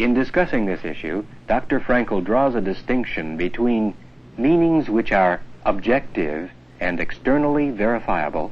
In discussing this issue, Dr. Frankl draws a distinction between meanings which are objective and externally verifiable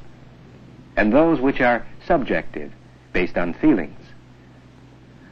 and those which are subjective, based on feelings.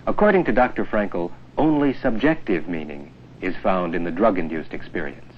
According to Dr. Frankl, only subjective meaning is found in the drug-induced experience.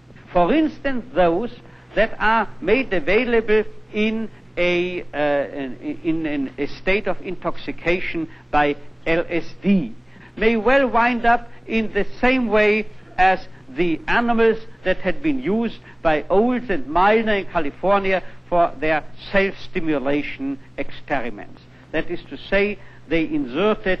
For instance, those that are made available in a, uh, in, in a state of intoxication by LSD may well wind up in the same way as the animals that had been used by Olds and Milner in California for their self-stimulation experiments. That is to say, they inserted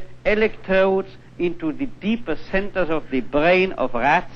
electrodes into the deeper centers of the brain of rats,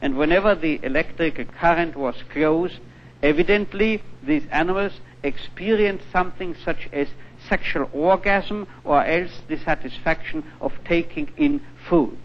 and whenever the electrical current was closed, evidently these animals experienced something such as sexual orgasm or else the satisfaction of taking in food.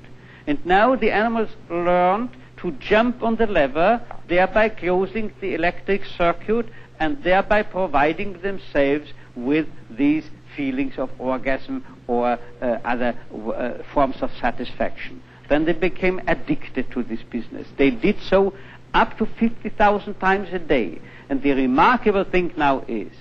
And now the animals learned to jump on the lever, thereby closing the electric circuit and thereby providing themselves with these feelings of orgasm or uh, other uh, forms of satisfaction. Then they became addicted to this business. They did so up to 50,000 times a day. And the remarkable thing now is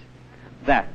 that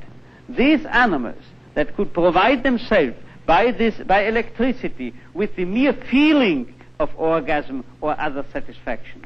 these animals that could provide themselves by this, by electricity with the mere feeling of orgasm or other satisfactions,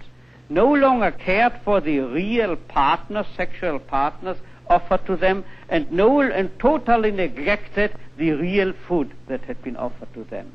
no longer cared for the real partners, sexual partners offered to them, and no, and totally neglected the real food that had been offered to them.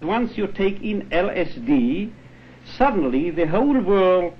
Once you take in LSD, suddenly the whole world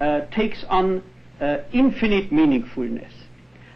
uh, takes on uh, infinite meaningfulness.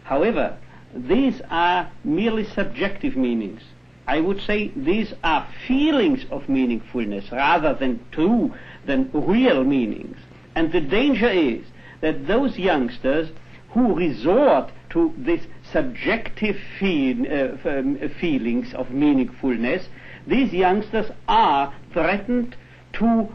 However, these are merely subjective meanings. I would say these are feelings of meaningfulness rather than true, than real meanings. And the danger is that those youngsters who resort to this subjective feel, uh, um, feelings of meaningfulness, these youngsters are threatened to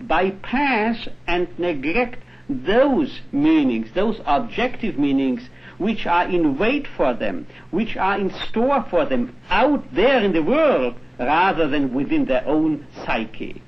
bypass and neglect those meanings, those objective meanings which are in wait for them, which are in store for them out there in the world rather than within their own psyche.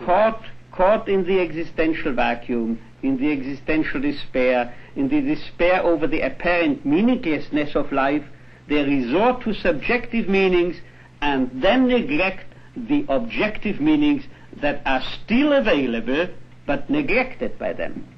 Caught, caught in the existential vacuum, in the existential despair, in the despair over the apparent meaninglessness of life, they resort to subjective meanings and then neglect the objective meanings that are still available but neglected by them.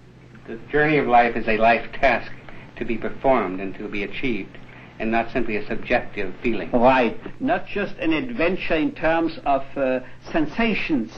The journey of life is a life task to be performed and to be achieved, and not simply a subjective feeling. Right. Not just an adventure in terms of uh, sensations,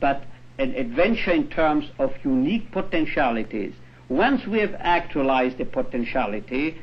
but an adventure in terms of unique potentialities. Once we have actualized a potentiality,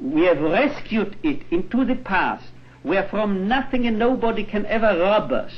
we have rescued it into the past, where from nothing and nobody can ever rob us.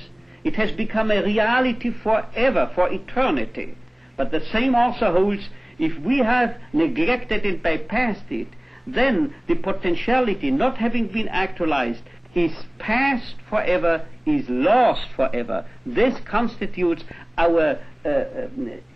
It has become a reality forever, for eternity. But the same also holds if we have neglected and bypassed it, then the potentiality not having been actualized is past forever, is lost forever. This constitutes our uh, uh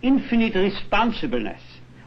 infinite responsibleness.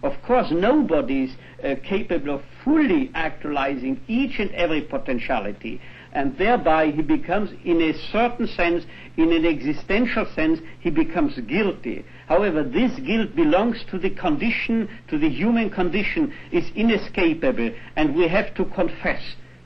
Of course, nobody is uh, capable of fully actualizing each and every potentiality and thereby he becomes, in a certain sense, in an existential sense, he becomes guilty. However, this guilt belongs to the condition, to the human condition, is inescapable, and we have to confess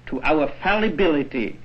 to our fallibility.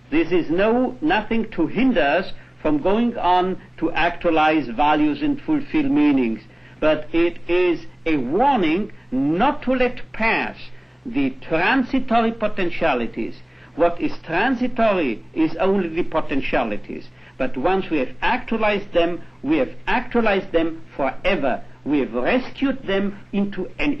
This is no nothing to hinder us from going on to actualize values and fulfill meanings, but it is a warning not to let pass the transitory potentialities what is transitory is only the potentialities. But once we have actualized them, we have actualized them forever. We have rescued them into an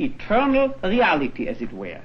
eternal reality, as it were.